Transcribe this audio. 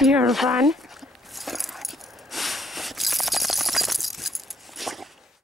You're fun.